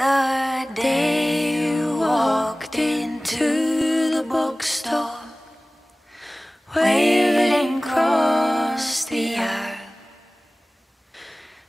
The day you walked into the bookstore, waving across the aisle.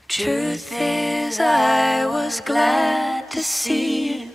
Truth is, I was glad to see you.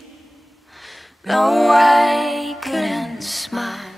No, I couldn't smile.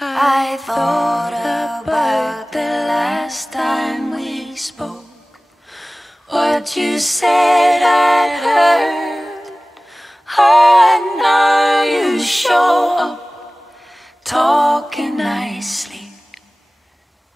I thought about the last time we spoke. What you said I heard. Oh, now you show up, talking nicely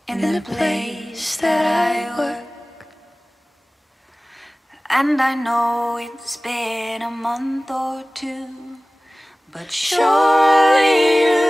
in the place that I work. And I know it's been a month or two, but surely you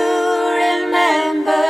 remember.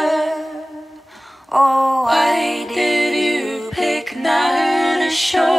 Oh, why did you pick not to show?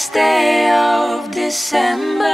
Last day of December.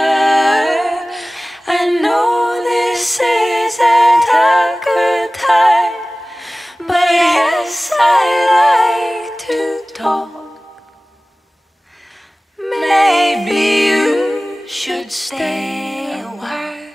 I know this isn't a good time, but yes, I like to talk. Maybe you should stay a while.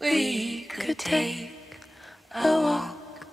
We could take a walk.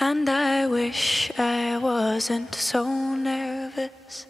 And I wish I wasn't so nervous,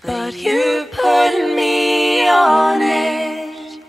but you put me on edge.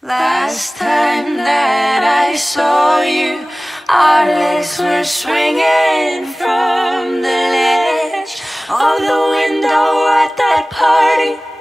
Last time that I saw you, our legs were swinging from the ledge of the window at that party.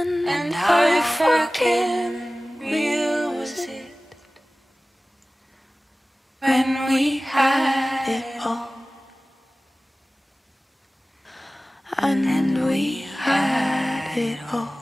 And, and how fucking real was it when we had it all. And then we had it all.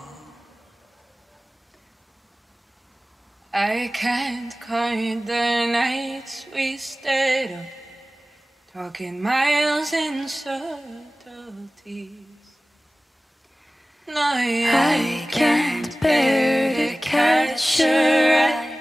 I can't count the nights we stayed up, talking miles in subtleties. No, I can't bear to catch your eye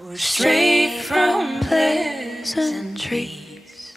or stray from pleasantries.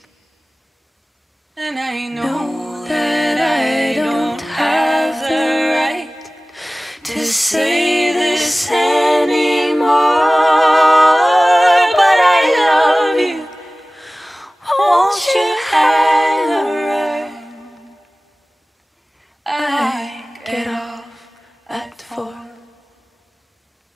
and I Know that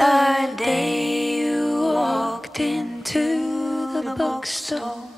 The day you walked into the bookstore,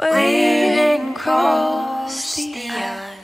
waving across the aisle.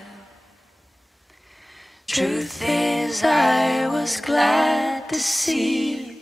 Truth is, I was glad to see you,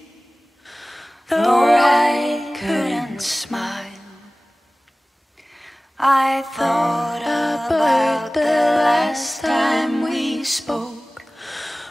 though I couldn't smile. I thought about the last time we spoke,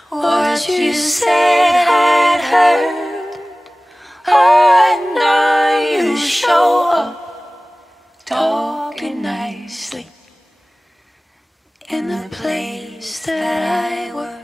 what you said I'd heard. Oh, and now you show up, talking nicely in the place that I work.